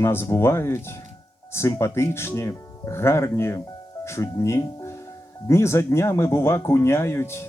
У нас бувають симпатичні, гарні, чудні. Дні за днями, бува, куняють,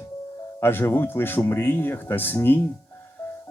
а живуть лиш у мріях та сні.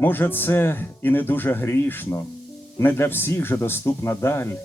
Може, це і не дуже грішно, не для всіх же доступна даль,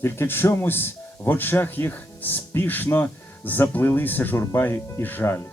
тільки чомусь в очах їх спішно заплилися журба і жаль,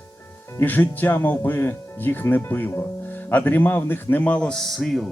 і життя, мов би, їх не било, а дріма в них немало сил,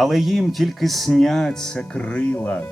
але їм тільки сняться крила.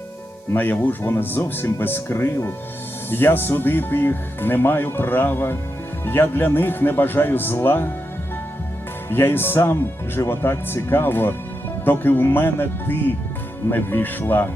Наяву ж вони зовсім без крил. Я судити їх не маю права, я для них не бажаю зла. Я і сам живо так цікаво, доки в мене ти не ввійшла.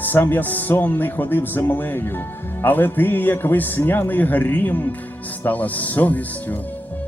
Сам я сонний ходив землею, але ти, як весняний грім, стала совістю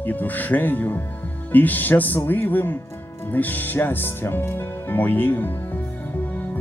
і душею, і щасливим нещастям моїм.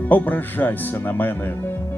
Ображайся на мене,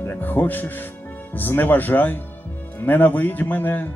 як хочеш, зневажай, ненавидь мене,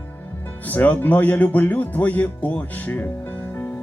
все одно я люблю твої очі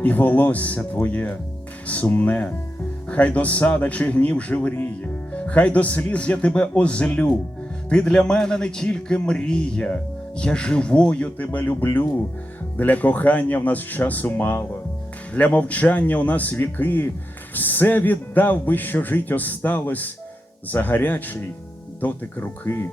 і волосся твоє сумне, хай досада чи гнів живріє, хай до сліз я тебе озлю. Ти для мене не тільки мрія, я живою тебе люблю. Для кохання в нас часу мало, для мовчання у нас віки. Все віддав би, що жить осталось за гарячий дотик руки.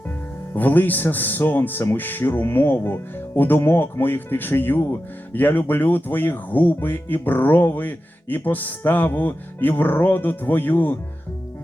Влися сонцем у щиру мову, у думок моїх течію. Я люблю твої губи і брови, і поставу, і вроду твою.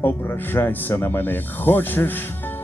Ображайся на мене, як хочеш,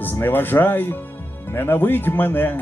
зневажай, ненавидь мене.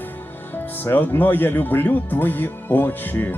Все одно я люблю твої очі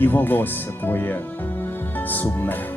і волосся твоє сумне.